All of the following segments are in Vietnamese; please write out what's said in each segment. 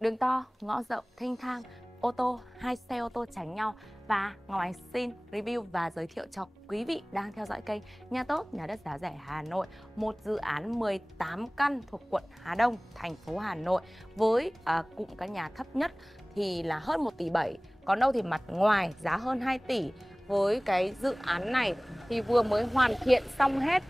Đường to, ngõ rộng, thanh thang, ô tô, hai xe ô tô tránh nhau. Và Ngọc Ánh xin review và giới thiệu cho quý vị đang theo dõi kênh Nhà tốt, nhà đất giá rẻ Hà Nội một dự án 18 căn thuộc quận Hà Đông, thành phố Hà Nội. Với à, cụm căn nhà thấp nhất thì là hơn 1 tỷ 7 còn đâu thì mặt ngoài giá hơn 2 tỷ. Với cái dự án này thì vừa mới hoàn thiện xong hết.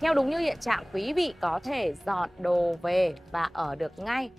Theo đúng như hiện trạng quý vị có thể dọn đồ về và ở được ngay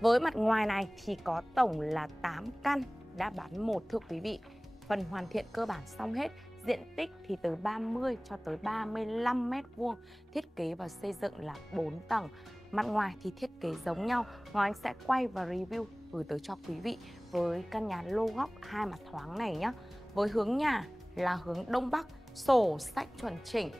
với mặt ngoài này thì có tổng là 8 căn đã bán một thưa quý vị. Phần hoàn thiện cơ bản xong hết, diện tích thì từ 30 cho tới 35 mét vuông, thiết kế và xây dựng là 4 tầng. Mặt ngoài thì thiết kế giống nhau, Ngọc Anh sẽ quay và review gửi tới cho quý vị với căn nhà lô góc hai mặt thoáng này nhé. Với hướng nhà là hướng Đông Bắc, sổ sách chuẩn chỉnh,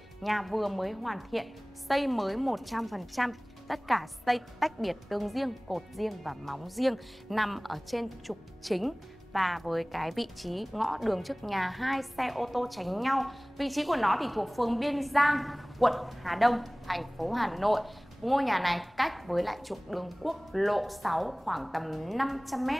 nhà vừa mới hoàn thiện, xây mới 100%, tất cả xây tách biệt tương riêng, cột riêng và móng riêng nằm ở trên trục chính và với cái vị trí ngõ đường trước nhà hai xe ô tô tránh nhau. Vị trí của nó thì thuộc phường Biên Giang, quận Hà Đông, thành phố Hà Nội. Ngôi nhà này cách với lại trục đường quốc lộ 6 khoảng tầm 500 m,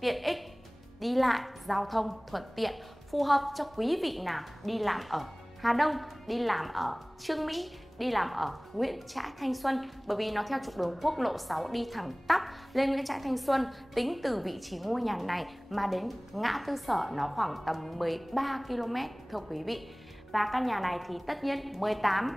tiện ích đi lại, giao thông thuận tiện, phù hợp cho quý vị nào đi làm ở Hà Đông, đi làm ở Trương Mỹ, đi làm ở Nguyễn Trãi Thanh Xuân. Bởi vì nó theo trục đường quốc lộ 6 đi thẳng tắp lên Nguyễn Trãi Thanh Xuân tính từ vị trí ngôi nhà này mà đến ngã tư sở nó khoảng tầm 13 km thưa quý vị. Và căn nhà này thì tất nhiên 18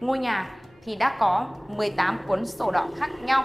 ngôi nhà thì đã có 18 cuốn sổ đỏ khác nhau.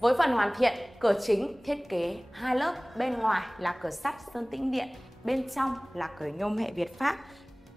Với phần hoàn thiện, cửa chính thiết kế hai lớp, bên ngoài là cửa sắt sơn tĩnh điện, bên trong là cửa nhôm hệ Việt Pháp.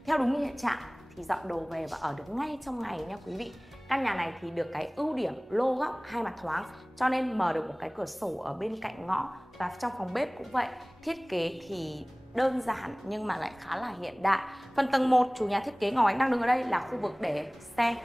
Theo đúng như hiện trạng thì dọn đồ về và ở được ngay trong ngày nha quý vị. Căn nhà này thì được cái ưu điểm lô góc hai mặt thoáng, cho nên mở được một cái cửa sổ ở bên cạnh ngõ và trong phòng bếp cũng vậy. Thiết kế thì đơn giản nhưng mà lại khá là hiện đại. Phần tầng 1 chủ nhà thiết kế Ngọc Ánh đang đứng ở đây là khu vực để xe.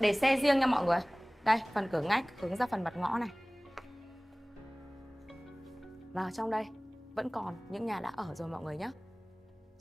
Để xe riêng nha mọi người. Đây, phần cửa ngách hướng ra phần mặt ngõ này. Vào trong đây vẫn còn những nhà đã ở rồi mọi người nhé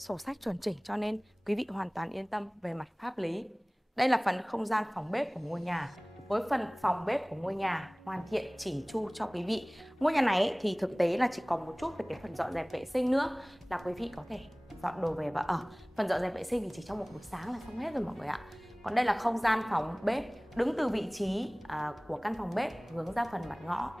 sổ sách chuẩn chỉnh cho nên quý vị hoàn toàn yên tâm về mặt pháp lý. Đây là phần không gian phòng bếp của ngôi nhà. Với phần phòng bếp của ngôi nhà hoàn thiện chỉnh chu cho quý vị. Ngôi nhà này thì thực tế là chỉ còn một chút về cái phần dọn dẹp vệ sinh nữa là quý vị có thể dọn đồ về và ở. Phần dọn dẹp vệ sinh thì chỉ trong một buổi sáng là xong hết rồi mọi người ạ. Còn đây là không gian phòng bếp đứng từ vị trí à, của căn phòng bếp hướng ra phần mặt ngõ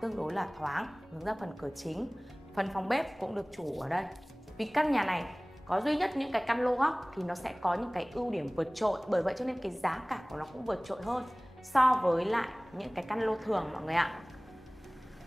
tương đối là thoáng, hướng ra phần cửa chính. Phần phòng bếp cũng được chủ ở đây. Vì căn nhà này có duy nhất những cái căn lô góc thì nó sẽ có những cái ưu điểm vượt trội. Bởi vậy cho nên cái giá cả của nó cũng vượt trội hơn so với lại những cái căn lô thường, mọi người ạ.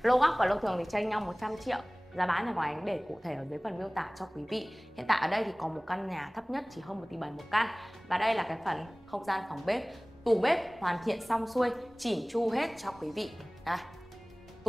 Lô góc và lô thường thì tranh nhau 100 triệu. Giá bán là ngoài anh để cụ thể ở dưới phần miêu tả cho quý vị. Hiện tại ở đây thì có một căn nhà thấp nhất chỉ hơn một tỷ bảy một căn. Và đây là cái phần không gian phòng bếp. Tủ bếp hoàn thiện xong xuôi, chỉn chu hết cho quý vị. Đây.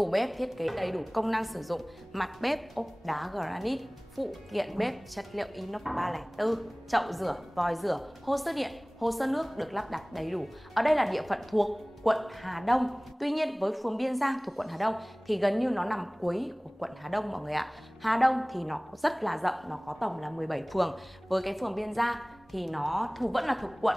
Tủ bếp thiết kế đầy đủ công năng sử dụng mặt bếp ốp đá granite, phụ kiện bếp chất liệu inox 304, chậu rửa, vòi rửa, hồ sơ điện, hồ sơ nước được lắp đặt đầy đủ. Ở đây là địa phận thuộc quận Hà Đông. Tuy nhiên với phường Biên Giang thuộc quận Hà Đông thì gần như nó nằm cuối của quận Hà Đông mọi người ạ. Hà Đông thì nó rất là rộng, nó có tổng là 17 phường. Với cái phường Biên Giang thì nó thu vẫn là thuộc quận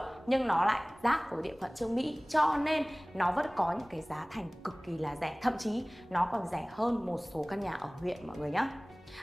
nhưng nó lại giáp với địa phận Trương Mỹ. Cho nên nó vẫn có những cái giá thành cực kỳ là rẻ. Thậm chí nó còn rẻ hơn một số căn nhà ở huyện mọi người nhé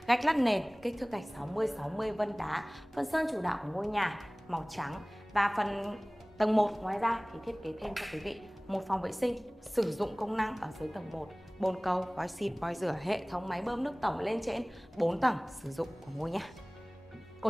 gạch lát nền kích thước gạch 60 60 vân đá. Phần sơn chủ đạo của ngôi nhà màu trắng. Và phần tầng 1 ngoài ra thì thiết kế thêm cho quý vị một phòng vệ sinh sử dụng công năng ở dưới tầng 1 bồn cầu, vòi xịt, vòi rửa, hệ thống máy bơm nước tổng lên trên 4 tầng sử dụng của ngôi nhà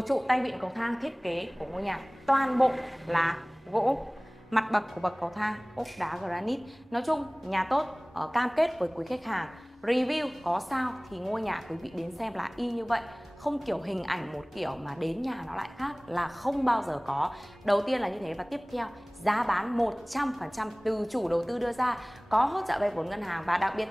một trụ tay vịn cầu thang thiết kế của ngôi nhà toàn bộ là gỗ mặt bậc của bậc cầu thang, ốp đá granite. Nói chung, nhà tốt ở cam kết với quý khách hàng. Review có sao thì ngôi nhà quý vị đến xem là y như vậy. Không kiểu hình ảnh một kiểu mà đến nhà nó lại khác là không bao giờ có. Đầu tiên là như thế và tiếp theo, giá bán 100% từ chủ đầu tư đưa ra. Có hỗ trợ vay vốn ngân hàng và đặc biệt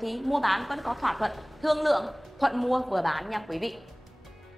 thì mua bán vẫn có thỏa thuận thương lượng, thuận mua vừa bán nha quý vị.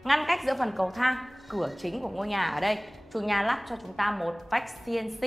Ngăn cách giữa phần cầu thang cửa chính của ngôi nhà ở đây. Chủ nhà lắp cho chúng ta một vách CNC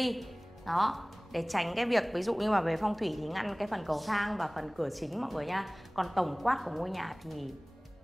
đó để tránh cái việc ví dụ như mà về phong thủy thì ngăn cái phần cầu thang và phần cửa chính mọi người nha. Còn tổng quát của ngôi nhà thì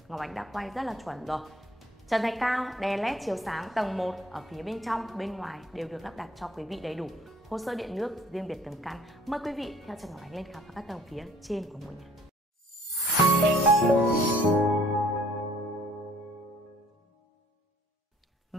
Ngọc Ánh đã quay rất là chuẩn rồi. Trần thạch cao, đèn led chiếu sáng tầng 1 ở phía bên trong, bên ngoài đều được lắp đặt cho quý vị đầy đủ. Hồ sơ điện nước riêng biệt từng căn. Mời quý vị theo Trần Ngọc Ánh lên khám phá các tầng phía trên của ngôi nhà.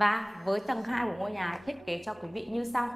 Và với tầng 2 của ngôi nhà thiết kế cho quý vị như sau.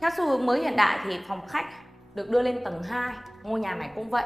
Theo xu hướng mới hiện đại thì phòng khách được đưa lên tầng 2, ngôi nhà này cũng vậy.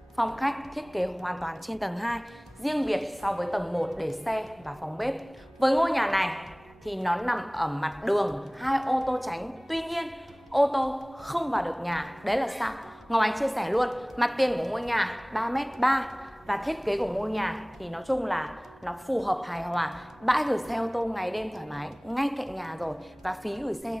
Phòng khách thiết kế hoàn toàn trên tầng 2, riêng biệt so với tầng 1 để xe và phòng bếp. Với ngôi nhà này thì nó nằm ở mặt đường, hai ô tô tránh. Tuy nhiên, ô tô không vào được nhà. Đấy là sao? Ngọc Ánh chia sẻ luôn, mặt tiền của ngôi nhà 3m3 và thiết kế của ngôi nhà thì nói chung là nó phù hợp hài hòa. Bãi gửi xe ô tô ngày đêm thoải mái, ngay cạnh nhà rồi. Và phí gửi xe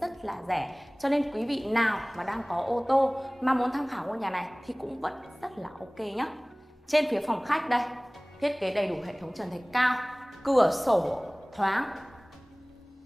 rất là rẻ. Cho nên quý vị nào mà đang có ô tô mà muốn tham khảo ngôi nhà này thì cũng vẫn rất là ok nhé trên phía phòng khách đây, thiết kế đầy đủ hệ thống trần thạch cao, cửa sổ thoáng.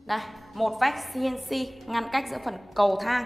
Đây, một vách CNC ngăn cách giữa phần cầu thang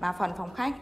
và phần phòng khách.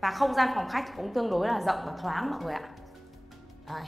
Và không gian phòng khách cũng tương đối là rộng và thoáng mọi người ạ. Đây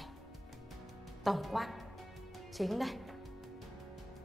tổng quát. Chính đây.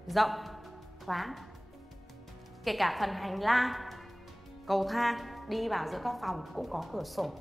Rộng, thoáng. Kể cả phần hành lang, cầu thang đi vào giữa các phòng cũng có cửa sổ.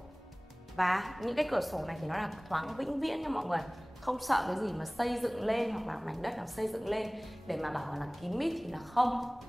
Và những cái cửa sổ này thì nó là thoáng vĩnh viễn nha mọi người. Không sợ cái gì mà xây dựng lên hoặc là mảnh đất nào xây dựng lên để mà bảo là kín mít thì là không.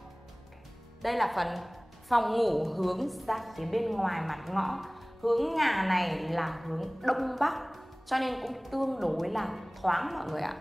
Đây là phần phòng ngủ hướng ra phía bên ngoài mặt ngõ. Hướng nhà này là hướng đông bắc cho nên cũng tương đối là thoáng mọi người ạ.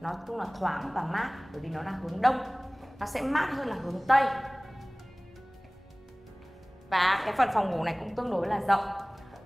Nó cũng là thoáng và mát bởi vì nó là hướng đông. Nó sẽ mát hơn là hướng tây. Và cái phần phòng ngủ này cũng tương đối là rộng.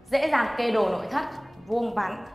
Dễ dàng kê đồ nội thất vuông vắn.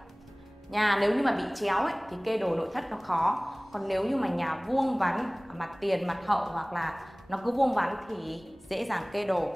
Nhà nếu như mà bị chéo ấy, thì kê đồ nội thất nó khó. Còn nếu như mà nhà vuông vắn mặt tiền mặt hậu hoặc là nó cứ vuông vắn thì dễ dàng kê đồ.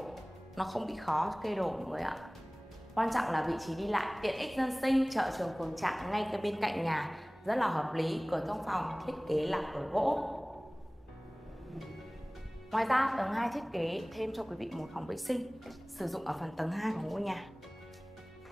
Nó không bị khó kê đồ mọi người ạ. Quan trọng là vị trí đi lại, tiện ích dân sinh, chợ trường phường trạng ngay cái bên cạnh nhà rất là hợp lý. Cửa thông phòng thiết kế là cửa gỗ. Ngoài ra tầng 2 thiết kế thêm cho quý vị một phòng vệ sinh sử dụng ở phần tầng 2 của ngôi nhà.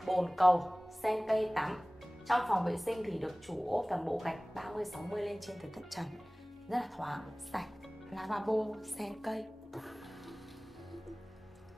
Bồn cầu, sen cây tắm. Trong phòng vệ sinh thì được chủ ốp toàn bộ gạch 30 60 lên trên từ thất trần. Rất là thoáng, sạch, lavabo, sen cây.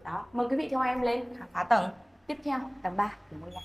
Đó, mời quý vị theo em lên khám phá tầng Tiếp theo, tầng 3 của ngôi nhà.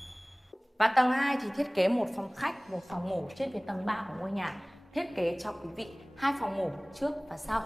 Và tầng 2 thì thiết kế một phòng khách, một phòng ngủ trên phía tầng 3 của ngôi nhà. Thiết kế cho quý vị hai phòng ngủ trước và sau.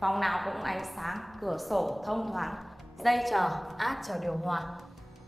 Phòng nào cũng ánh sáng, cửa sổ thông thoáng, dây chờ, át chờ điều hòa.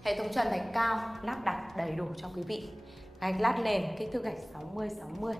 Hệ thống trần thạch cao lắp đặt đầy đủ cho quý vị. Gạch lát nền kích thước gạch 60 60.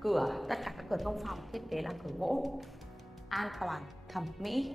Cửa, tất cả các cửa thông phòng thiết kế là cửa gỗ. An toàn, thẩm mỹ,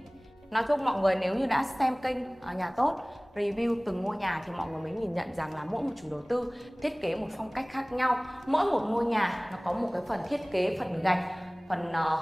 Nói chung mọi người nếu như đã xem kênh ở nhà tốt review từng ngôi nhà thì mọi người mới nhìn nhận rằng là mỗi một chủ đầu tư thiết kế một phong cách khác nhau. Mỗi một ngôi nhà nó có một cái phần thiết kế phần gạch phần uh,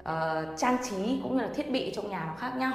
uh, trang trí cũng như là thiết bị trong nhà nó khác nhau.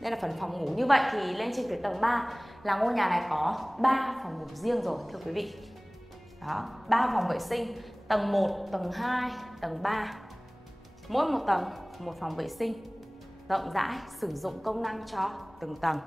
Đây là phần phòng ngủ. Như vậy thì lên trên phía tầng 3 là ngôi nhà này có 3 phòng ngủ riêng rồi thưa quý vị. Đó ba phòng vệ sinh tầng 1 tầng 2 tầng 3 mỗi một tầng một phòng vệ sinh rộng rãi sử dụng công năng cho từng tầng.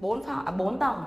4 phòng à 4 tầng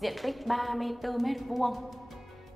diện tích 34 m vuông.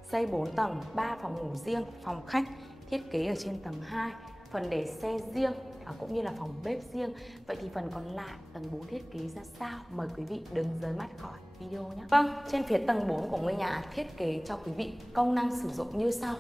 xây 4 tầng 3 phòng ngủ riêng phòng khách thiết kế ở trên tầng 2 phần để xe riêng à, cũng như là phòng bếp riêng. Vậy thì phần còn lại tầng 4 thiết kế ra sao? Mời quý vị đừng rời mắt khỏi video nhé. Vâng trên phía tầng 4 của ngôi nhà thiết kế cho quý vị công năng sử dụng như sau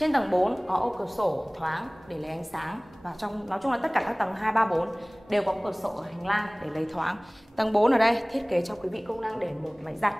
trên tầng 4 có ô cửa sổ thoáng để lấy ánh sáng và trong nói chung là tất cả các tầng 2, 3, 4 đều có cửa sổ ở hành lang để lấy thoáng. Tầng 4 ở đây thiết kế cho quý vị công năng để một máy giặt.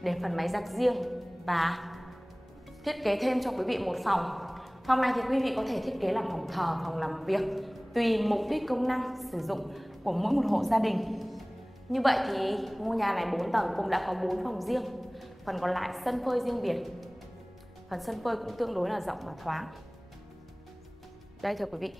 Để phần máy giặt riêng và thiết kế thêm cho quý vị một phòng. Phòng này thì quý vị có thể thiết kế làm phòng thờ, phòng làm việc tùy mục đích công năng sử dụng của mỗi một hộ gia đình. Như vậy thì ngôi nhà này 4 tầng cũng đã có 4 phòng riêng. Phần còn lại sân phơi riêng biệt Phần sân phơi cũng tương đối là rộng và thoáng. Đây thưa quý vị.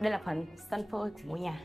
Đây là phần sân phơi của ngôi nhà.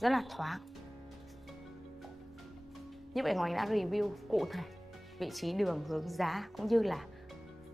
Rất là thoáng. Như vậy ngoài đã review cụ thể vị trí đường, hướng giá, cũng như là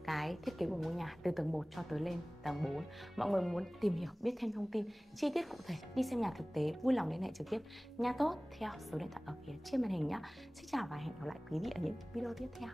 cái thiết kế của ngôi nhà từ tầng 1 cho tới lên tầng 4 mọi người muốn tìm hiểu, biết thêm thông tin, chi tiết cụ thể, đi xem nhà thực tế, vui lòng liên hệ trực tiếp. Nhà tốt theo số điện thoại ở phía trên màn hình nhé xin chào và hẹn gặp lại quý vị ở những video tiếp theo.